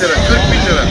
lira, 40 bin lira,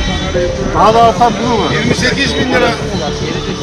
Daha da artar değil mi? 28 bin lira.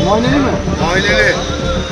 Muayeneli mi? Aileli.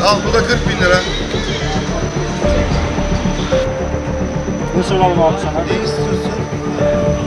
Al bu da 40 bin lira. Ne soralım abi sana? Ne istiyorsun?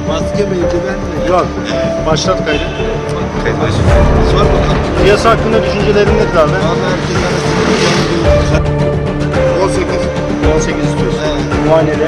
Maske mi, eldiven mi? Yok. Başlat kaydı. Sor bakalım. Piyasa hakkında düşüncelerin nedir abi? Vallahi herkes arasında bir 18. 18 istiyorsun. He. Muayeneli.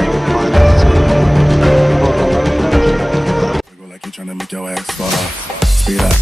Speed up.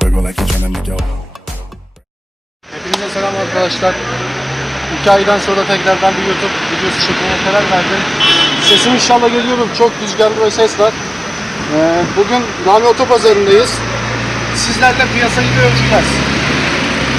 Wiggle like you're tryna make your Hepinize selam arkadaşlar. İki aydan sonra tekrardan bir YouTube videosu çekmeye karar verdim. Sesim inşallah geliyorum. Çok rüzgarlı ve ses var. Ee, bugün Rami Otopazarı'ndayız. Sizlerle piyasayı bir ölçeceğiz.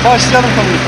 Başlayalım konuya.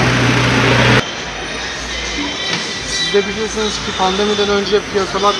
Siz de biliyorsunuz ki pandemiden önce piyasalar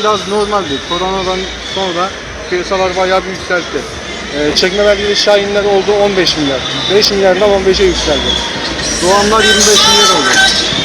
biraz normaldi. Koronadan sonra piyasalar bayağı bir yükseldi. Ee, çekme vergili şahinler oldu 15 milyar. 5 milyardan 15'e yükseldi. Doğanlar 25 milyar oldu.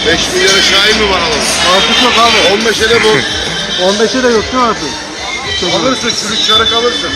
5 milyara şahin mi var alalım? Artık yok abi. 15'e de bu. 15'e de yok değil mi artık? alırsın, çürük çarık alırsın.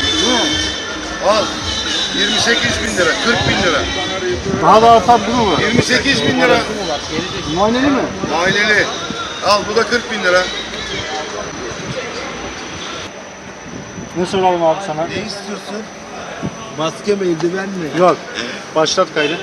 Al. 28 bin lira, 40 bin lira, Daha da artar değil mi? 28 bin lira. Muayeneli mi? Aileli. Al bu da 40 bin lira. Ne soralım abi sana? Ne istiyorsun? Maske mi, eldiven mi? Yok. Başlat kaydı.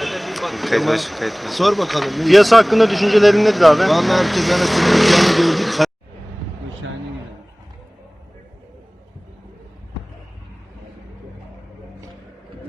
Kayıt başı, Sor bakalım. Ne Piyasa hakkında düşüncelerin nedir abi? Vallahi herkes arasında bir gördük.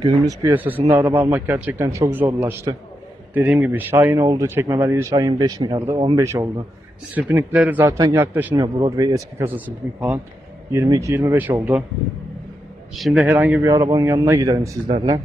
Günümüz piyasasında araba almak gerçekten çok zorlaştı. Dediğim gibi Şahin oldu, çekme belgeli Şahin 5 milyardı, 15 oldu. Spring'ler zaten yaklaşılmıyor. Broadway eski kasa Spring falan 22-25 oldu. Şimdi herhangi bir arabanın yanına gidelim sizlerle.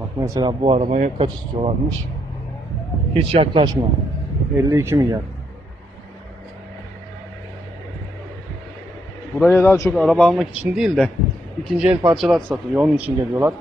Bak mesela bu arabaya kaç istiyorlarmış? Hiç yaklaşma. 52 milyar. Buraya daha çok araba almak için değil de ikinci el parçalar satılıyor. Onun için geliyorlar.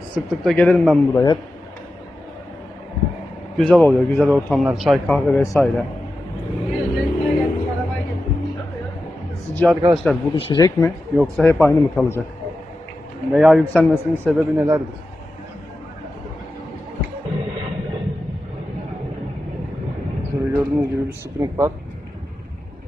Sıklıkla gelirim ben buraya. Güzel oluyor. Güzel ortamlar, çay, kahve vesaire. Sizce arkadaşlar bu düşecek mi? Yoksa hep aynı mı kalacak? Veya yükselmesinin sebebi nelerdir? Şöyle gördüğünüz gibi bir Spring var.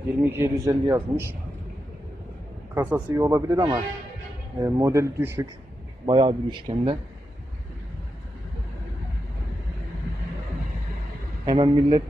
22750 yazmış. Kasası iyi olabilir ama e, modeli düşük. Bayağı bir düşük. Hemen millet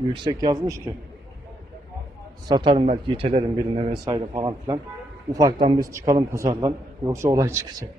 yüksek yazmış ki satarım belki itelerim birine vesaire falan filan. Ufaktan biz çıkalım pazardan yoksa olay çıkacak.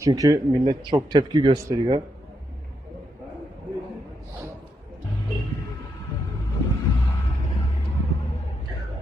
Çünkü millet çok tepki gösteriyor.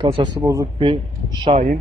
Kasası bozuk bir Şahin.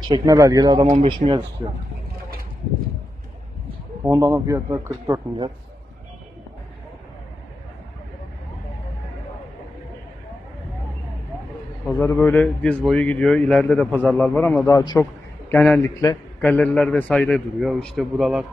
Çekme belgeli adam 15 milyar istiyor. Fiyatı da 44 milyar. Pazarı böyle diz boyu gidiyor. İleride de pazarlar var ama daha çok genellikle galeriler vesaire duruyor. İşte buralar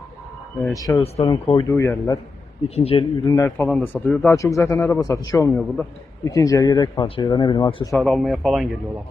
e, şahısların koyduğu yerler. İkinci el ürünler falan da satıyor. Daha çok zaten araba satışı olmuyor burada. İkinci el yedek parça ya da ne bileyim aksesuar almaya falan geliyorlar.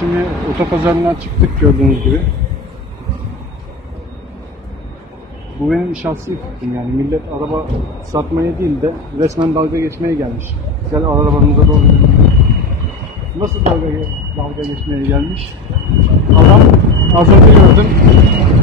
Şimdi otopazarından çıktık gördüğünüz gibi. Bu benim şahsi fikrim yani millet araba satmaya değil de resmen dalga geçmeye gelmiş. Gel arabanıza doğru. Nasıl dalga, dalga geçmeye gelmiş? Adam az önce gördüm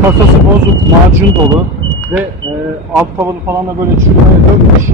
kasası bozuk, macun dolu ve e, alt tavanı falan da böyle çürümeye dönmüş.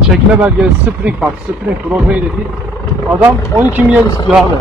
E, çekme belgesi Spring bak Spring Broadway'de değil. Adam 12 milyar istiyor abi.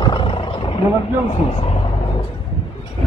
İnanabiliyor musunuz?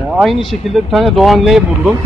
E, aynı şekilde bir tane Doğan L buldum.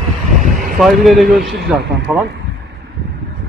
Sahibiyle görüştük zaten falan.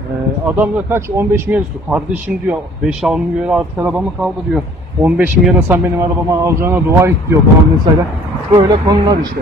Ee, adam da kaç? 15 milyar istiyor. Kardeşim diyor 5-6 milyar artık arabamı kaldı diyor. 15 milyara sen benim arabamı alacağına dua et diyor falan mesela. Böyle konular işte.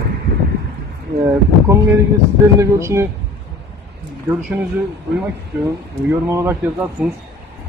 Ee, bu konuyla ilgili sizlerin de görüşünü görüşünüzü duymak istiyorum. Ee, yorum olarak yazarsınız.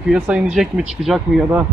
Piyasa inecek mi, çıkacak mı ya da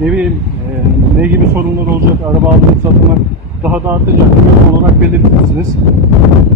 ne bileyim e, ne gibi sorunlar olacak, araba alımı satımı daha da artacak yorum olarak belirtirsiniz.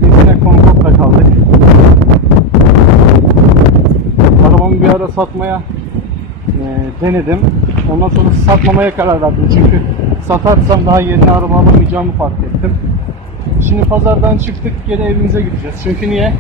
Biz yine Concord'da kaldık. arabamı bir ara satmaya e, denedim. Ondan sonra satmamaya karar verdim. Çünkü satarsam daha yeni araba alamayacağımı fark ettim. Şimdi pazardan çıktık geri evimize gideceğiz. Çünkü niye?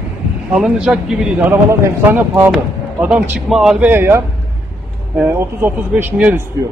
Alınacak gibi değil. Arabalar efsane pahalı. Adam çıkma Alvea'ya e, 30-35 milyar istiyor.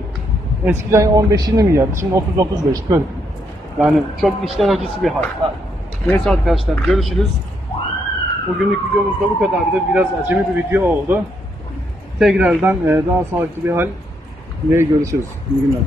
Eskiden 15-20 milyar. Şimdi 30-35, 40. Yani çok işler acısı bir hal. Neyse arkadaşlar görüşürüz. Bugünlük videomuz da bu kadardı. Biraz acemi bir video oldu. Tekrardan e, daha sağlıklı bir hal ile görüşürüz. İyi günler.